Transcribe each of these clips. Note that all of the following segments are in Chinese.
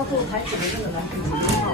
现在要做台子的那个蓝皮一号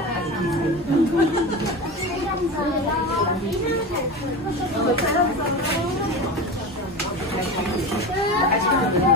还是第一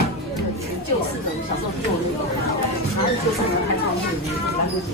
旧式的，小时候做那个，然后就是能拍照片的那个蓝皮鞋，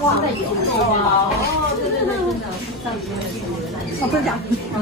哇，那有吗？哦，对对对，真的，上次那个哦，真的。假的？嗯，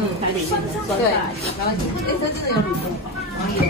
对，然后哎，它真的有卤肉，然后有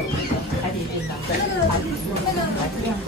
对，那个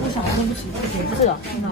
我想那不行，不是哦，那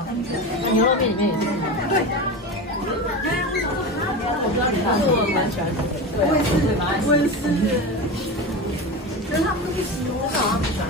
牛肉面里面也是吗？对，我知道你看，我蛮喜欢吃，我也是，我也是。可是他们都不喜欢，的，好像不喜欢。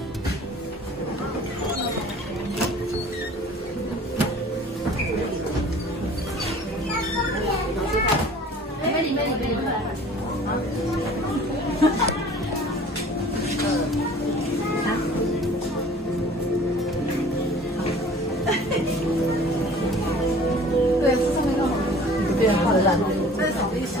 对。啊，画的烂。这是草地香。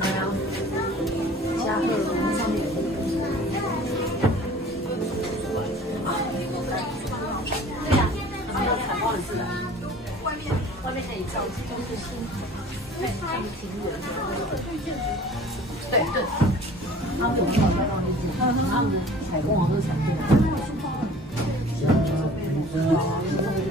哎呀，加荷尔蒙上面有。对。呀，还有采光很自然。外面外面可以照，都是新，对，像情人的那个。对。对，他们有没有在放进去？他们的采光都是采进来。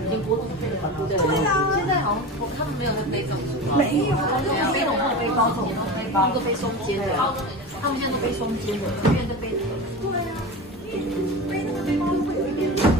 连国都是背的？我他们没有在背这种书包。没有对啊，背那种厚背包这种，背包都背双肩的。他们现在都背双肩的，没人在背这个。对啊，背那个背包会有一点。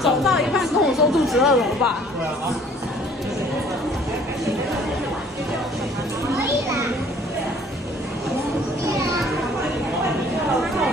走到一半跟我说住十二楼吧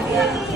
可以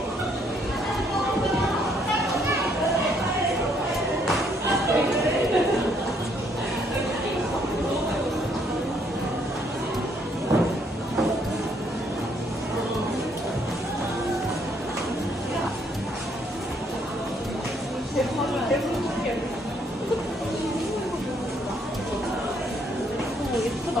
예쁘다.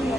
음,